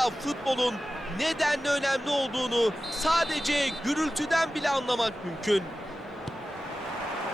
futbolun neden önemli olduğunu sadece gürültüden bile anlamak mümkün.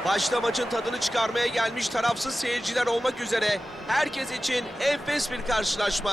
Başta maçın tadını çıkarmaya gelmiş tarafsız seyirciler olmak üzere herkes için enfes bir karşılaşma.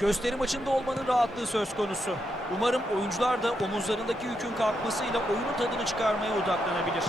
Gösteri maçında olmanın rahatlığı söz konusu. Umarım oyuncular da omuzlarındaki yükün kalkmasıyla oyunun tadını çıkarmaya odaklanabilir.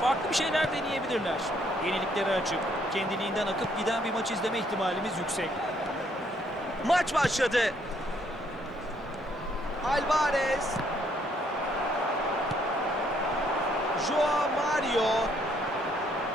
Farklı bir şeyler deneyebilirler. Yeniliklere açık, kendiliğinden akıp giden bir maç izleme ihtimalimiz yüksek. Maç başladı. Alvarez. Joao Mario.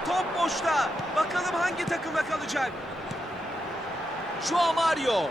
Top boşta. Bakalım hangi takımda kalacak. Joao Mario.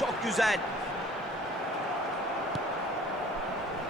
Çok güzel.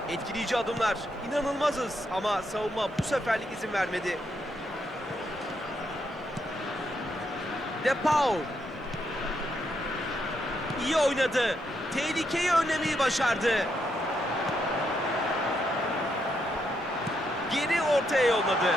Etkileyici adımlar. İnanılmazız ama savunma bu seferlik izin vermedi. De Paul. İyi oynadı. Tehlikeyi önlemeyi başardı. Geri ortaya yolladı.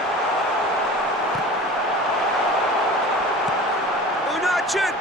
Önü açık.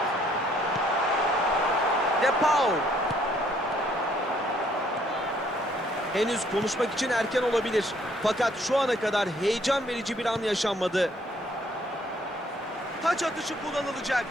De. Henüz konuşmak için erken olabilir. Fakat şu ana kadar heyecan verici bir an yaşanmadı. Taç atışı kullanılacak.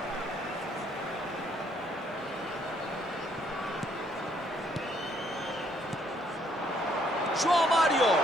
Joao Mario.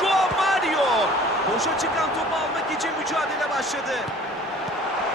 Joao Mario. Boşa çıkan topu almak için mücadele başladı.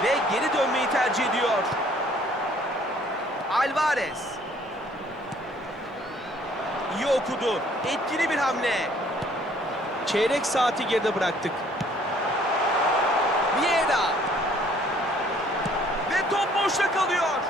Ve geri dönmeyi tercih ediyor. Alvarez. İyi okudu. Etkili bir hamle. Çeyrek saati geride bıraktık. Vieira. Ve top boşta kalıyor.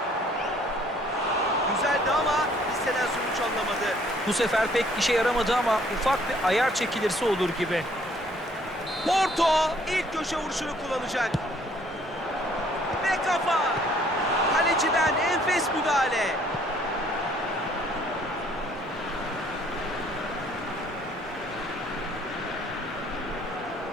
Güzeldi ama istenen sonuç alınamadı. Bu sefer pek işe yaramadı ama ufak bir ayar çekilirse olur gibi. Porto ilk köşe vuruşunu kullanacak. Ve kafa. Kaleciden enfes müdahale.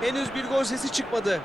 Henüz bir gol sesi çıkmadı.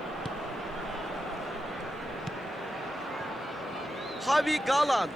Javi Galan.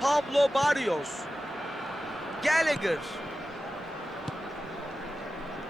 Pablo Barrios. Gallagher.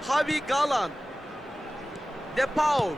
Javi Galan. De Paul.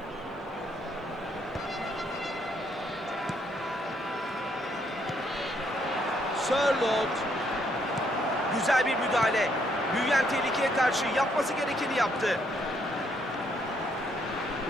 Sörloth. Güzel bir müdahale. Büyüyen tehlikeye karşı yapması gerekeni yaptı.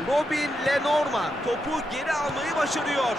Robin Lenormand topu geri almayı başarıyor.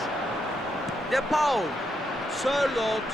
De Paul, Sörloth,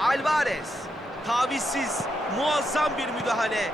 Alvarez, tavizsiz, muazzam bir müdahale.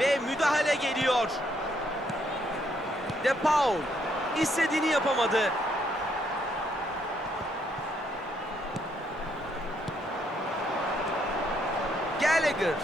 Ve müdahale geliyor. De Paul, istediğini yapamadı. Gallagher.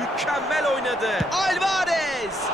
Mükemmel oynadı. Alvarez.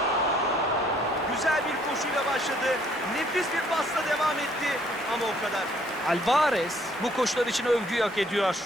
Güzel bir koşuyla başladı. Nefis bir pasla devam etti. Ama o kadar. Alvarez bu koşular için övgüyü hak ediyor.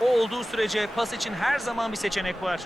O olduğu sürece pas için her zaman bir seçenek var.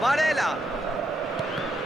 Varela.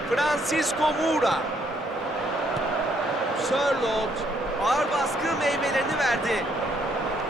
Francisco Moura. Sörloth. Ağır baskı meyvelerini verdi.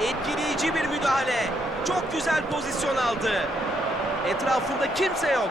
Etkileyici bir müdahale. Çok güzel pozisyon aldı. Etrafında kimse yok.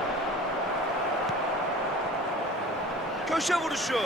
Köşe vuruşu.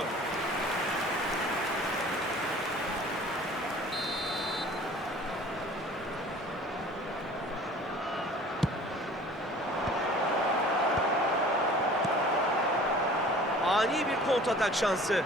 Ani bir kontratak şansı.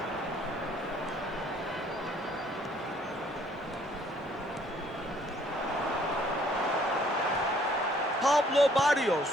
Pablo Barrios.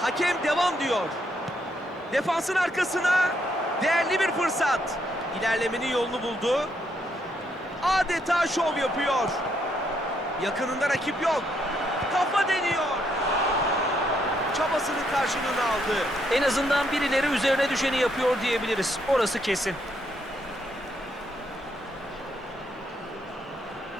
Hakem devam diyor. Defansın arkasına değerli bir fırsat. İlerlemenin yolunu buldu. Adeta şov yapıyor. Yakınında rakip yok. Kafa deniyor. Çabasının karşılığını aldı. En azından birileri üzerine düşeni yapıyor diyebiliriz. Orası kesin.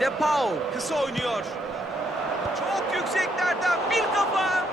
De Paul kısa oynuyor. Çok yükseklerden bir kafa.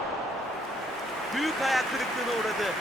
Büyük ayak kırıklığına uğradı.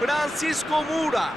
Francisco Moura.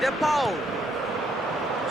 De Paul.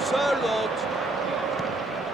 Sörloth.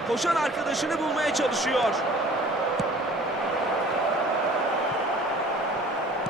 Koşan arkadaşını bulmaya çalışıyor.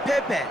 Pepe.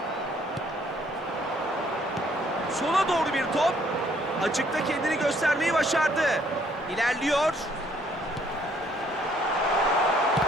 Sola doğru bir top. Açıkta kendini göstermeyi başardı. İlerliyor.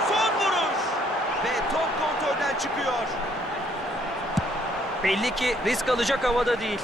Son vuruş. Ve top kontrolden çıkıyor. Belli ki risk alacak havada değil.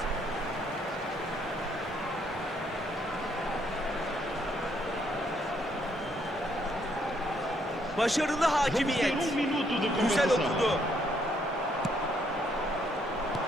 Başarılı hakimiyet. Güzel okudu.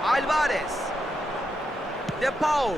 Alvarez. De Paul.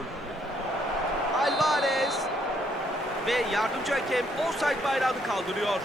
Alvarez. Ve yardımcı hakem offside bayrağını kaldırıyor.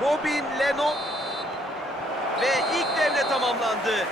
Robin Leno ve ilk devre tamamlandı.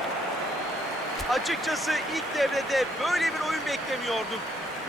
Açıkçası ilk devrede böyle bir oyun beklemiyorduk.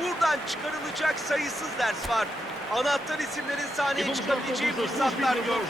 Buradan çıkarılacak sayısız ders var. Anahtar isimlerin sahneye çıkabileceği fırsatlar gördük.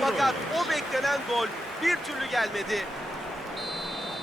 Fakat o beklenen gol bir türlü gelmedi.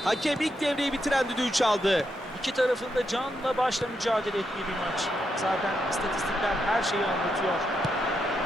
Hakem ilk devreyi bitiren düdüğü çaldı. İki tarafında canla başla mücadele ettiği bir maç. Zaten istatistikler her şeyi anlatıyor.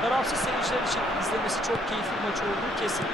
Tarafsız seyirciler için izlemesi çok keyifli maç olduğu kesin.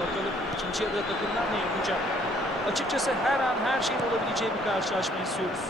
Bakalım ikinci yarıda takımlar ne yapacak? Açıkçası her an her şeyin olabileceği bir karşılaşma istiyoruz.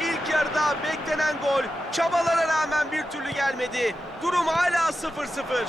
İlk yarıda beklenen gol çabalara rağmen bir türlü gelmedi. Durum hala 0-0.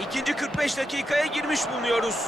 İkinci 45 dakikaya girmiş bulunuyoruz.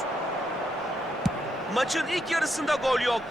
Maçın ilk yarısında gol yok.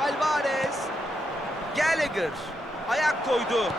Alvarez, Gallagher ayak koydu.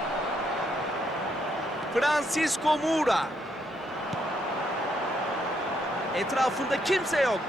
Francisco Moura. Etrafında kimse yok.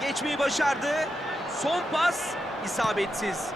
Geçmeyi başardı. Son pas isabetsiz.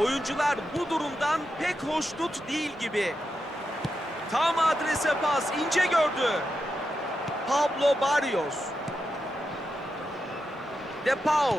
Oyuncular bu durumdan pek hoşnut değil gibi. Tam adrese pas ince gördü. Pablo Barrios. De Paul.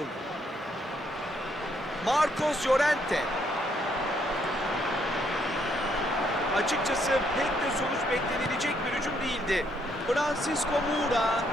Marcos Llorente. Açıkçası pek de sonuç beklenilecek bir hücum değildi. Francisco Moura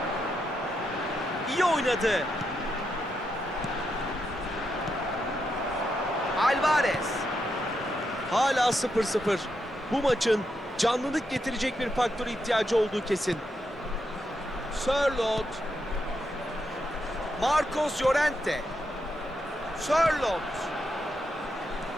iyi oynadı. Alvarez. Hala 0-0. Bu maçın canlılık getirecek bir faktöre ihtiyacı olduğu kesin. Sörloth. Marcos Llorente. Sörloth.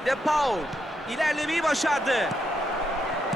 De Paul. ilerlemeyi başardı.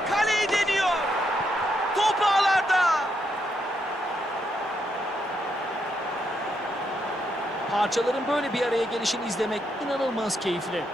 Kaleyi deniyor. Top ağlarda. Parçaların böyle bir araya gelişini izlemek inanılmaz keyifli.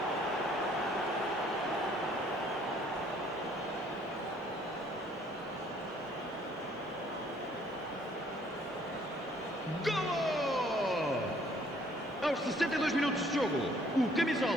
Gol! Aos 62 minutos de jogo, o camisola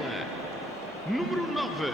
número 9.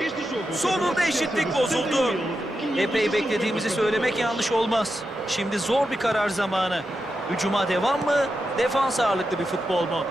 Este jogo Sonunda eşitlik bozuldu. Epey beklediğimizi söylemek yanlış olmaz. Şimdi zor bir karar zamanı. Hücuma devam mı, defans ağırlıklı bir futbol mu?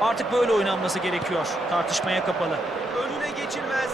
Artık böyle oynanması gerekiyor. Tartışmaya kapalı. Önüne geçilmez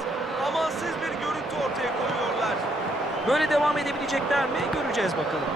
Böyle devam edebilecekler mi? Göreceğiz bakalım.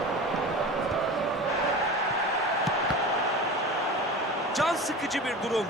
Can sıkıcı bir durum.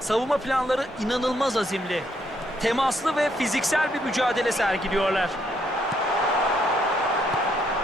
Savunma planları inanılmaz azimli. Temaslı ve fiziksel bir mücadele sergiliyorlar.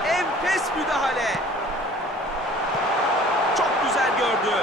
Enfes müdahale. Çok güzel gördü.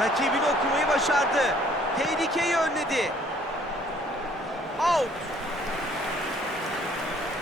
Rakibini okumayı başardı. Tehlikeyi önledi. Out.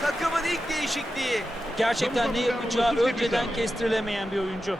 Takımın ilk değişikliği. Gerçekten ne yapacağı önceden kestirilemeyen bir oyuncu.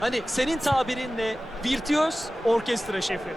Hani senin tabirinle virtüöz orkestra şefi.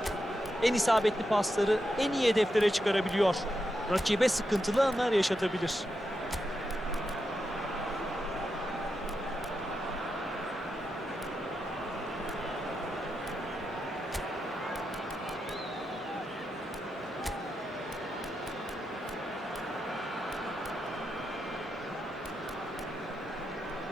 En isabetli pasları en iyi hedeflere çıkarabiliyor. Rakibe sıkıntılı anlar yaşatabilir.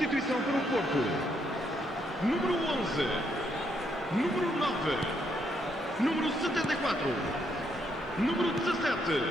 Substituição para o Porto. Número 11. Número 9. Número 74. Número 17.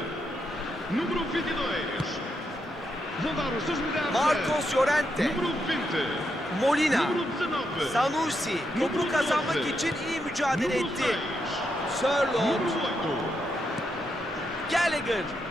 Número 22. Vão dar os seus a Marcos Llorente. Número 20. Molina. Número 19. Sanusi. Topu kazanmak için iyi mücadele Número 6. etti. 8. Gallagher.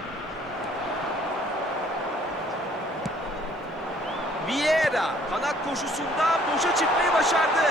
Vieira kanat koşusunda boşa çıkmayı başardı.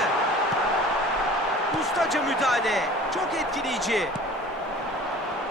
Ustaca müdahale. Çok etkileyici.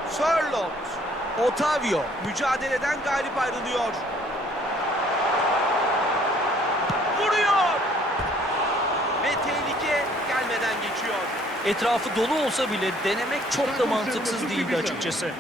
Sörloth. Otavio mücadeleden galip ayrılıyor. Vuruyor. Ve tehlike gelmeden geçiyor. Etrafı dolu olsa bile denemek çok da mantıksız değildi açıkçası.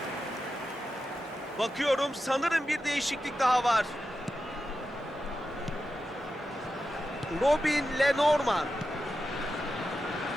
Bakıyorum sanırım bir değişiklik daha var. Robin Lenormand.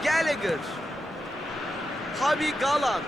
Gallagher. Javi Galan.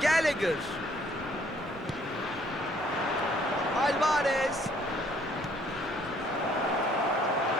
Gallagher. Alvarez.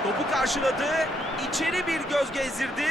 Topu karşıladı. İçeri bir göz gezdirdi.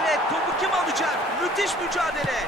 Evet topu kim alacak? Müthiş mücadele.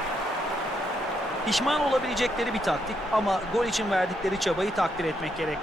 Pişman olabilecekleri bir taktik ama gol için verdikleri çabayı takdir etmek gerek.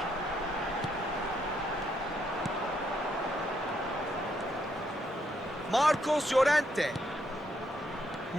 Marcos Llorente.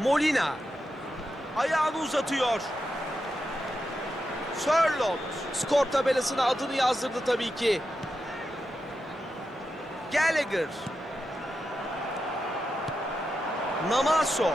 Molina. Ayağını uzatıyor. Sörloth. Skor tabelasına adını yazdırdı tabii ki. Gallagher. Namaso.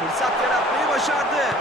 Fırsat yaratmayı başardı.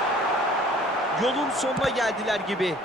Yolun sonuna geldiler gibi.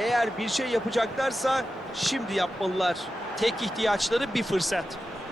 Eğer bir şey yapacaklarsa şimdi yapmalılar. Tek ihtiyaçları bir fırsat.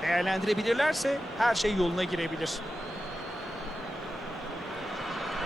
Değerlendirebilirlerse her şey yoluna girebilir.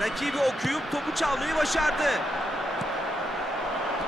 Rakibi okuyup topu çalmayı başardı.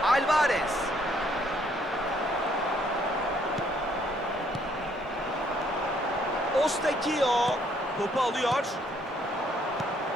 Alvarez. Ostakio topu alıyor.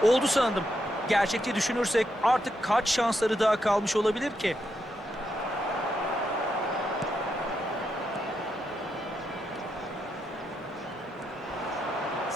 Oldu sandım. Gerçekçi düşünürsek artık kaç şansları daha kalmış olabilir ki?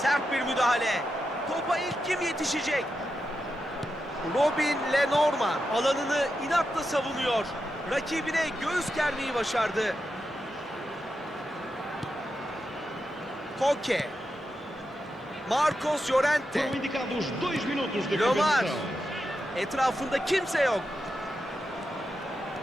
Sert bir müdahale. Topa ilk kim yetişecek? Robin Lenormand alanını inatla savunuyor. Rakibine göğüs germeyi başardı. Koke. Marcos Llorente. Lomar. Etrafında kimse yok.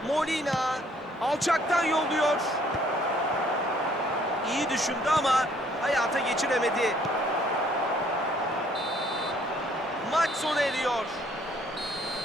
Molina alçaktan yolluyor. İyi düşündü ama hayata geçiremedi. Maç sona eriyor.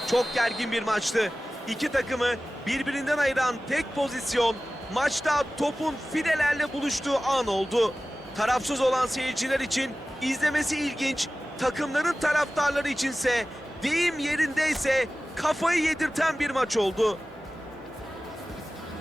Çok gergin bir maçtı. İki takımı birbirinden ayıran tek pozisyon maçta topun filelerle buluştuğu an oldu. Tarafsız olan seyirciler için İzlemesi ilginç, takımların taraftarları içinse, deyim yerindeyse kafayı yedirten bir maç oldu.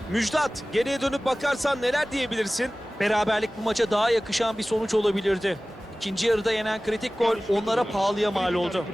Müjdat, geriye dönüp bakarsan neler diyebilirsin? Beraberlik bu maça daha yakışan bir sonuç olabilirdi. İkinci yarıda yenen kritik gol onlara pahalıya mal oldu.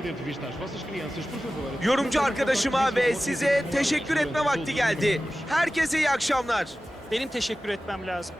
Yorumcu arkadaşıma ve size teşekkür etme vakti geldi. Herkese iyi akşamlar. Benim teşekkür etmem lazım.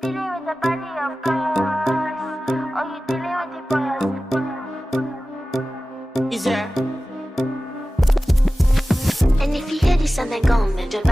The the there? And if you hear this on bend your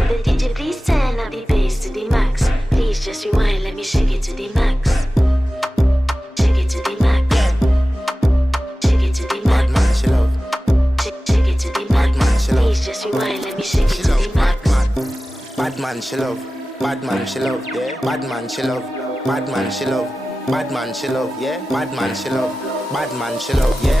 man. She love. Bad man, she love. Yeah. Bad man, she love. Bad man, she love. Bad man, she love. Yeah. Bad man, she love. Bad man, she love. Yeah.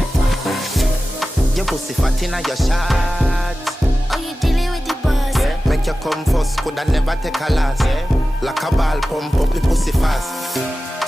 Your pussy fat inna your shot. Oh, you dealing with the boss? Yeah. Make you come first, coulda never take a last. Yeah. Like a ball, pump up the pussy fast.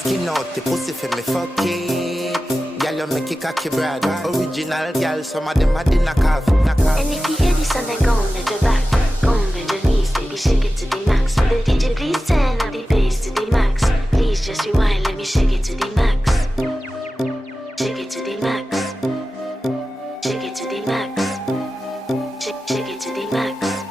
Skin out the pussy for me, fuck it. Girl, you make it cocky brag. Original girl, some of them a the knock off. And if you hear this and then go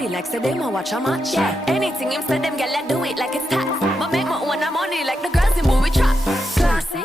I watch my body like say them, I watch a match. Yeah, anything him say them, girl, I do it like it's tax. But make my own money like the girls in movie trap. Classy,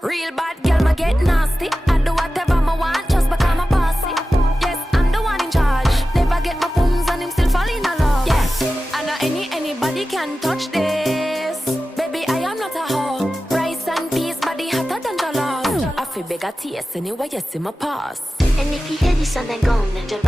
real bad girl, me get nasty. I do whatever I want just because I'm bossy. Yes, I'm the one in charge. Never get my pums and him still falling in love. Yeah, I know any anybody can touch this. Baby, I am not a hoe. Rice and peas, body hotter than jollof. I feel bigger taste anyway, you in my pass. And if you hear this and then go on bend your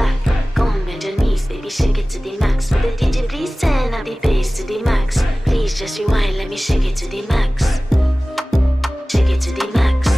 back, on your knees, baby, shake it to the max. Will the DJ please turn up the bass to the max? Please just rewind, let me shake it to the max. Shake it to the max.